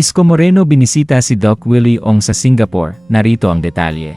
Isko Moreno binisita si Doc Willie Ong sa Singapore, narito ang detalye.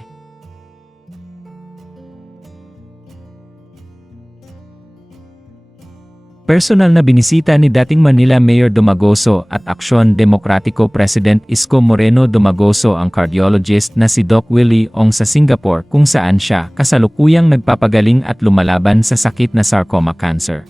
Personal na binisita ni dating Manila Mayor Dumagoso at Aksyon Demokratiko President Isko Moreno Dumagoso ang cardiologist na si Doc Willie Ong sa Singapore kung saan siya kasalukuyang nagpapagaling at lumalaban sa sakit na sarcoma cancer.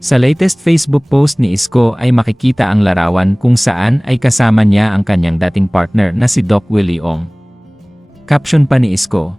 Sa latest Facebook post ni Isko ay makikita ang larawan kung saan ay kasama niya ang kanyang dating partner na si Doc Willie Ong. Caption pa ni Isko,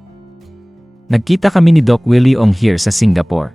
Nagkita kami ni Doc Willie Ong here sa Singapore.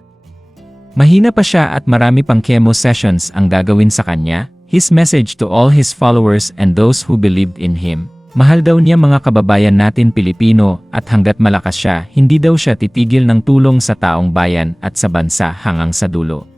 Mahina pa siya at marami pang chemo sessions ang gagawin sa kanya. His message to all his followers and those who believed in him. Mahal daw niya mga kababayan natin Pilipino at hanggat malakas siya, hindi daw siya titigil ng tulong sa taong bayan at sa bansa hanggang sa dulo.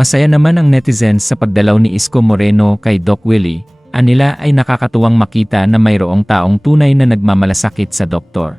Masaya naman ang netizens sa pagdalaw ni Isko Moreno kay Doc Willie. Anila ay nakakatuwang makita na mayroong taong tunay na nagmamalasakit sa doktor.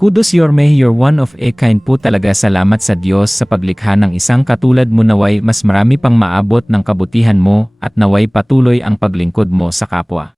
Kudos Yorme, you're one of a kind po talaga salamat sa Diyos sa paglikha ng isang katulad mo naway mas marami pang maabot ng kabutihan mo at naway patuloy ang paglingkod mo sa kapwa.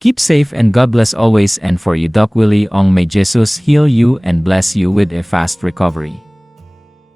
Keep safe and God bless always and for you Doc Willie Ong may Jesus heal you and bless you with a fast recovery.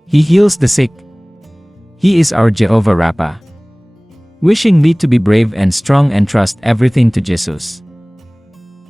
He heals the sick. He is our Jehovah Rapha. Wishing me to be brave and strong and trust everything to Jesus.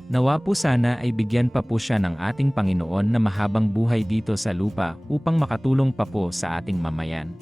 Nawa po sana ay bigyan pa po siya ng ating Panginoon na mahabang buhay dito sa lupa upang makatulong pa po sa ating mamayan.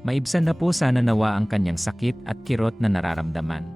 Maibsan na po sana nawa ang kanyang sakit at kirot na nararamdaman.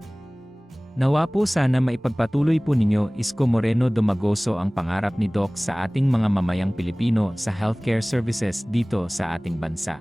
Nawa po sana maipagpatuloy po ninyo Isko Moreno Dumagoso ang pangarap ni Doc sa ating mga mamayang Pilipino sa healthcare services dito sa ating bansa.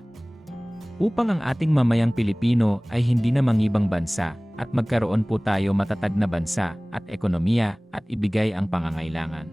Upang ang ating mamayang Pilipino ay hindi na mangibang bansa, at magkaroon po tayo matatag na bansa at ekonomiya at ibigay ang pangangailangan.